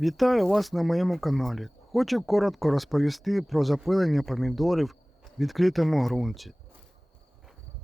Вітаю вас на моєму каналі. Хочу коротко розповісти про запилення помідорів в відкритому ґрунті.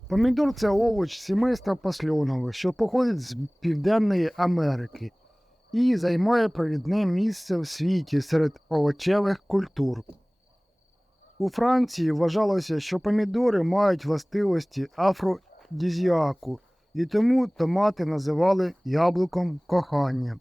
Помідор це овоч сімейства пасльонових, що походить з Південної Америки і займає провідне місце в світі серед овочевих культур. У Франції вважалося, що помідори мають властивості афродізіаку, і тому томати називали яблуком кохання.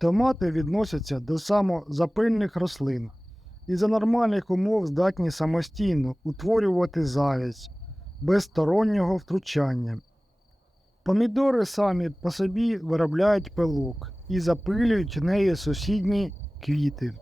Томати відносяться до самозапильних рослин і за нормальних умов здатні самостійно утворювати завість без стороннього втручання. Помідори самі по собі виробляють пилок і запилюють нею сусідні квіти.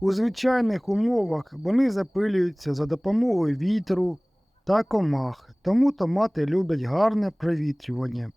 У звичайних умовах вони запилюються за допомогою вітру та комах, тому томати люблять гарне провітрювання.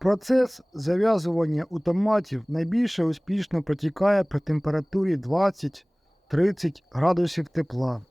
Процес зав'язування у томатів найбільше успішно протікає при температурі 20-30 градусів тепла.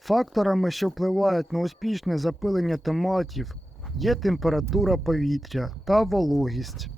Факторами, що впливають на успішне запилення томатів, є температура повітря та вологість.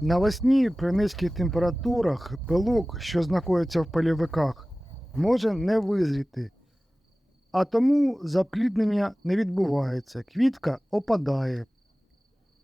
Навесні при низьких температурах пилок, що знаходиться в польовиках, може не визріти, а тому запліднення не відбувається, квітка опадає.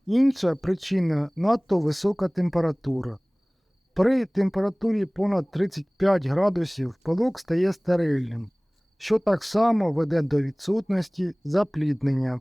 Інша причина надто висока температура. При температурі понад 35 градусів пилок стає стерильним, що так само веде до відсутності запліднення.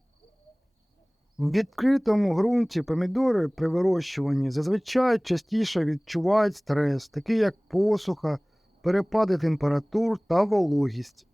В відкритому ґрунті помідори при вирощуванні зазвичай частіше відчувають стрес, такий як посуха, перепади температур та вологість.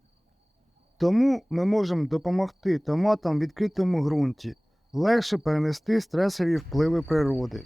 Тому ми можемо допомогти томатам в відкритому ґрунті легше перенести стресові впливи природи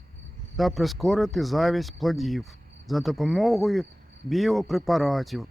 та прискорити завість плодів за допомогою біопрепаратів.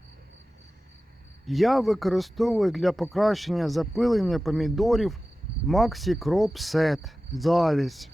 Я використовую для покращення запилення помідорів Maxi Crop Set завість.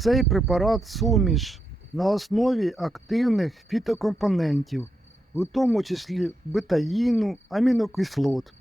Цей препарат суміш на основі активних фітокомпонентів, у тому числі бетаїну, амінокислот.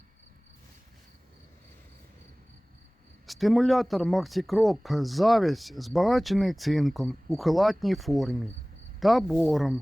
Стимулятор MaxiCrop завість збагачений цинком у хелатній формі та бором,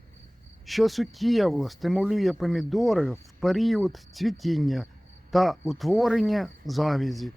що суттєво стимулює помідори в період цвітіння та утворення завізі.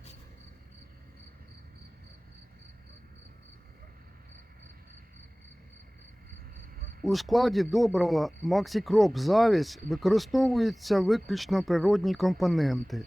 У складі добрива MaxiCrop завість використовуються виключно природні компоненти.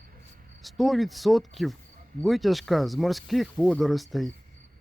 100% витяжка з морських водоростей,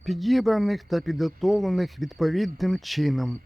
підібраних та підготовлених відповідним чином.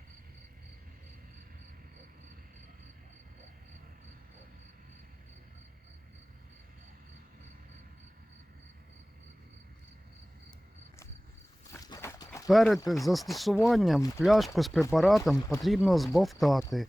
Перед застосуванням пляшку з препаратом потрібно збовтати.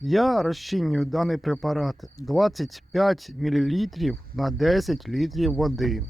Я розчинюю даний препарат 25 мл на 10 літрів води.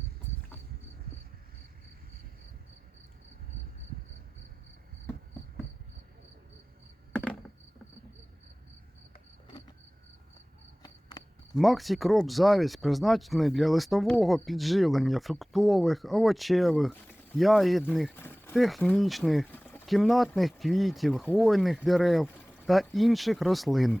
Максі-кроп завість призначений для листового підживлення фруктових, овочевих, ягідних, технічних, кімнатних квітів, хвойних дерев та інших рослин.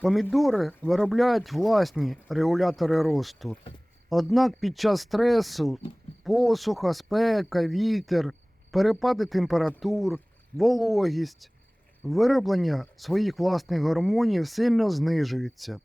Помідори виробляють власні регулятори росту. Однак під час стресу посуха, спека, вітер, перепади температур, вологість, вироблення своїх власних гормонів сильно знижується.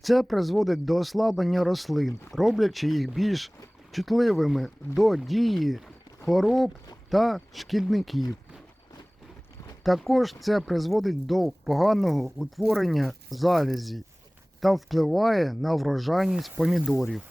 Це призводить до ослаблення рослин, роблячи їх більш чутливими до дії хвороб та шкідників. Також це призводить до поганого утворення завязі та впливає на врожайність помідорів.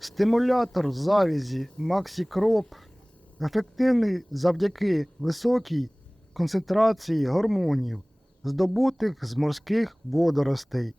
Стимулятор завізі MaxiCrop ефективний завдяки високій концентрації гормонів, здобутих з морських водоростей.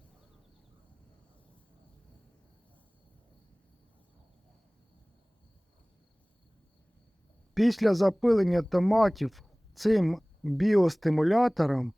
Після запилення томатів цим біостимулятором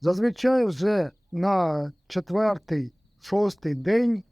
зазвичай вже на четвертий-шостий день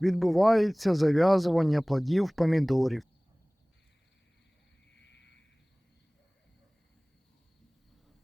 відбувається зав'язування плодів помідорів.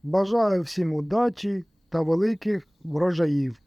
Бажаю всім удачі та великих врожаїв!